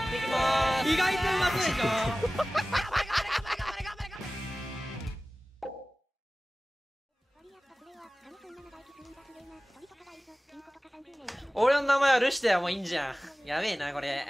やっていきます意外とうまそうでしょ俺の名前はルシだよもういいんじゃんやべえなこれ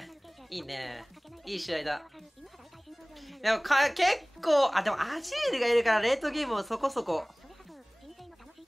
いいねいい試合だでもか結構あでもアジールがいるからレートゲームもそこそこ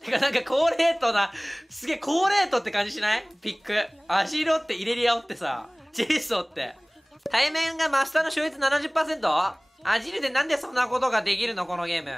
てかなんか高レートなすげえ高レートって感じしないピックアジールってイレリアおってさジェイソーって対面がマスターの勝率 70%? アジールでなんでそんなことができるの？このゲーム。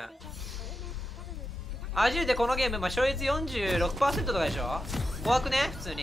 アジールでこのゲーム、まあ、勝率46%とかでしょ？怖くね？普通に。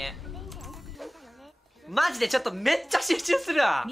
マジでちょっとめっちゃ集中するわ。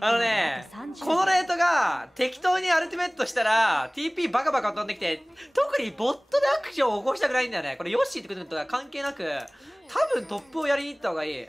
あのねこのレートが適当にアルティメットしたら TP バカバカ飛んできて特にボットでアクションを起こしたくないんだよね。これヨッシーってこととは関係なく多分トップをやりに行った方がいい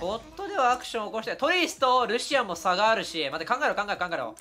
ボットではアクションを起こしてトリスとルシアンも差があるし待って考えろ考えろ考えろ。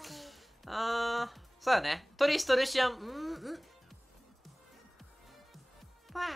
あーそうだね。トリスとルシアンうんうん。わあ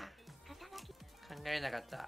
考えれなかった。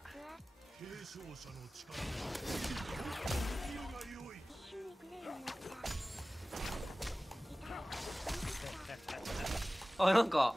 あなんか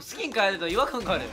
スキン変えると違和感がある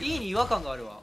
いいに違和感があるわ。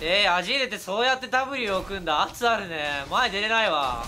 えー、アジーレってそうやって W を置くんだ？圧あるね。前出れないわ。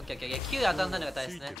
オッケーオッケーオッケー。9当たんないのが大事ですね。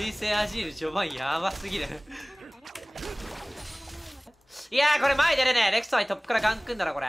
水星アジール序盤やばすぎる。いやーこれ前出るねレクソはトップからガン組んだなこれ。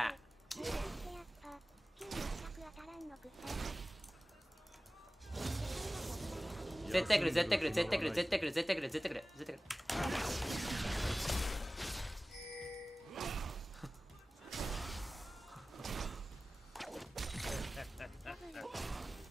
絶対来る絶対来る絶対来る絶対来る絶対来る絶対来る絶対来る。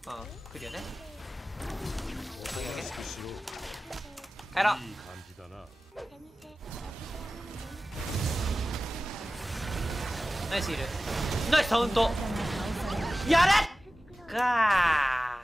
ああ来るよね。帰ろう。ナイスヒール。ナイスカウントやれか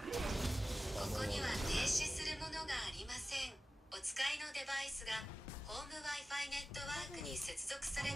ここには停止するものがありません。お使いのデバイスがホーム Wi-Fi ネットワークに接続され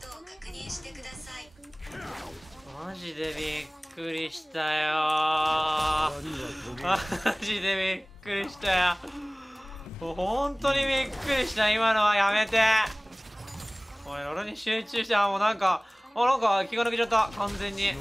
ことを確認してください。マジでびっくりしたよ。マジでびっくりしたよ。もう本当にびっくりした今のはやめて。おい俺に集中してあもうなんかあなんか気が抜けちゃった。完全に。よ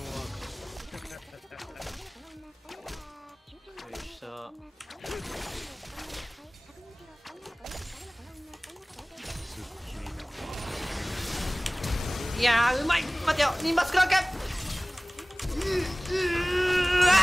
いしょいやーうまい。待てよ。ニンバスクロック。ううわ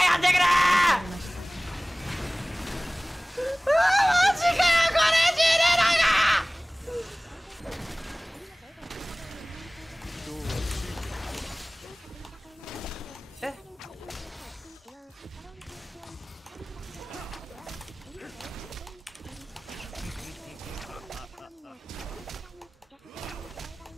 ーやってくれ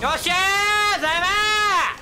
よっしゃーざいま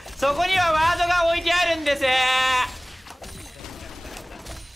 ーそこにはワードが置いてあるんです。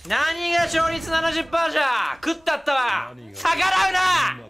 何が勝率70%じゃ。食ったったわ。逆らうな。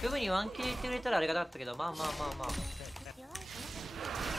フグにワンキル言ってくれたらありがたかったけどまあまあまあまあ。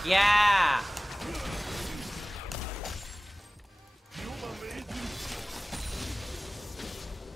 いや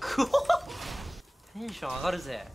ー。くテンション上がるぜ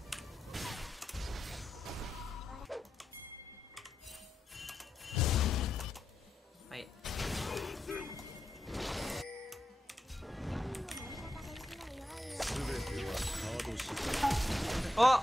おオッ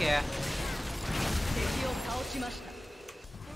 ケー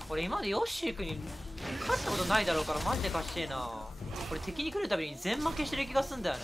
俺今までヨッシー君に勝ったことないだろうからマジで貸してえな。これ敵に来るたびに全負けしてる気がすんだよね。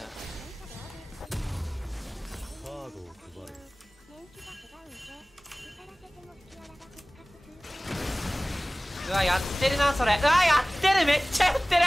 うわやってるなそれ。うわやってる。めっちゃやってる。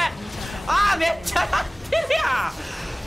あーめっちゃやってるやん。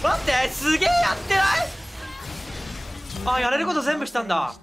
待ってすげえやってない？あーやれること全部したんだ。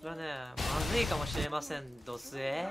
それはねまずいかもしれませんどすえ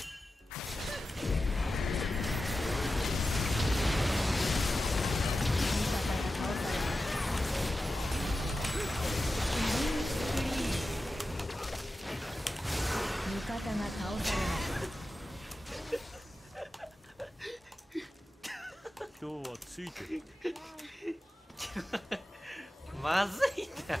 まずいんだよ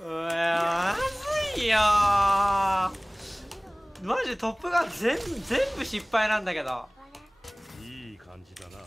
うわまずいよー。マジトップガン全全部失敗なんだけど。いい感じだな。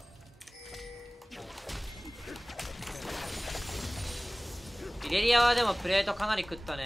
イレリアはでもプレートかなり食ったね。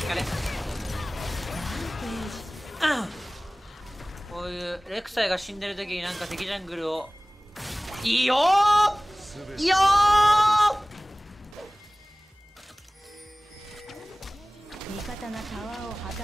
疲れこういうレクサイが死んでる時になんか敵ジャングルを。いいよー！いいよ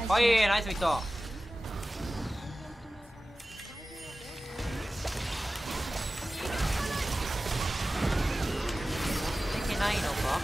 はいナイスミット。できないのか？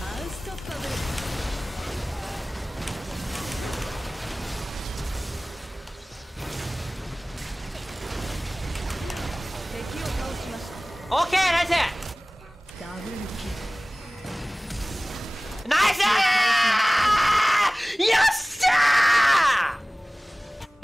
アンストッパブル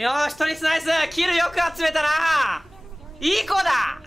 よーしトリスナイス。キルよく集めたな。いい子だ。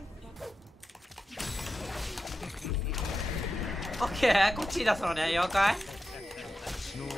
オッケー。こっちに出すのね。了解血の技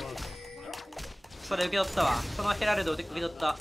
それ受け取ったわ。そのヘラルド受け取った。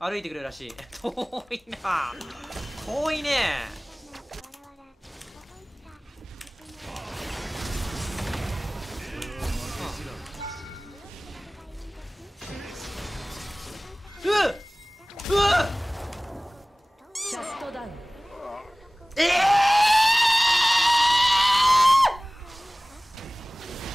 歩いてくるらしい。遠いな。遠いね。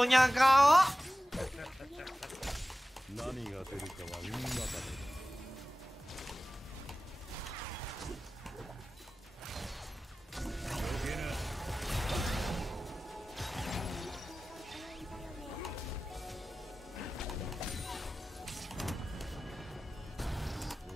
ゾニャカ何が出るかは運任せ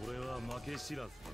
俺は負け知らず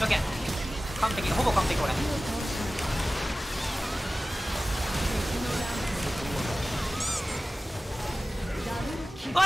だオッケー完璧。ほぼ完璧これおい！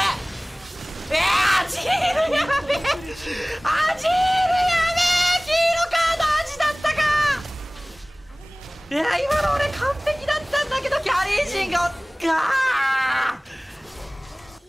えー、アジールやべえ！アジールやべえ！黄色カードアジだったか！いや今の俺完璧だったんだけどキャリー陣がガ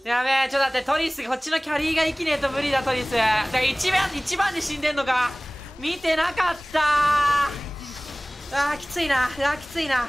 ー！やべえちょっと待ってトリスこっちのキャリーが生きねえと無理だトリス。だから一番一番で死んでんのか。見てなかった。あーきついな。あーきついな。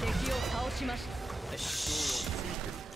敵を倒しました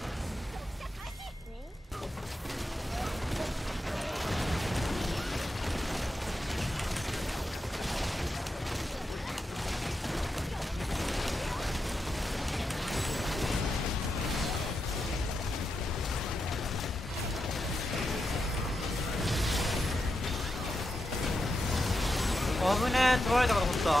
危ねえ取られたかと思った。うわ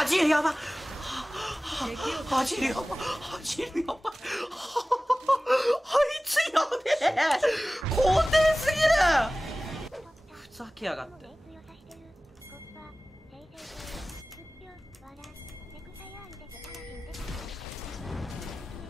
ーアジールやばっアジールやばっアジールやばっあいつやべえ。高低すぎる。ふざけやがって。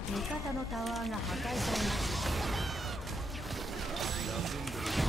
味方のタワーが破壊されまし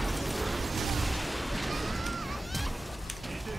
たオ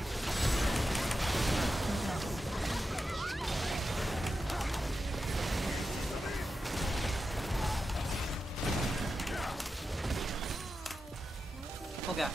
ッケー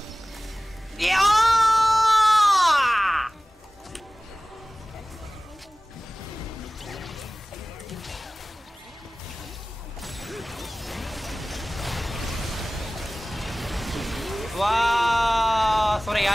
い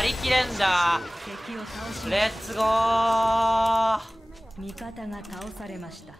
りきれんだレッツゴー。味方が倒されました。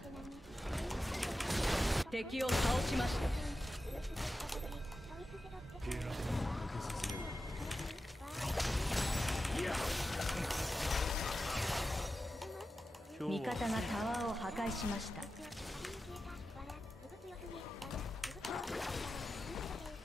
敵を倒しました。味方がタワーを破壊しました。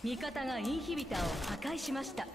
味方がインヒビターを破壊しました。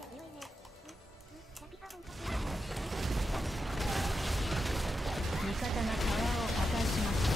方がタワーを破壊しました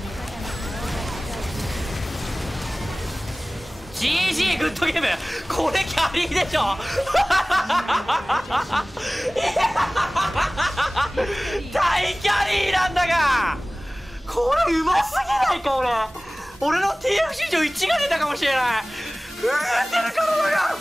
味方がタワーを破壊しました GG グッドゲーム。これキャリーでしょ。大キャリーなんだが。これうますぎないか俺。俺の TF 史上1が出たかもしれない。震えてる体が。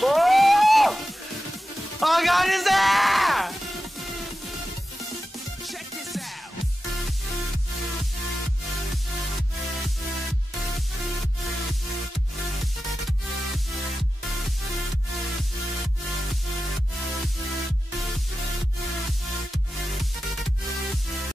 おお上がるぜ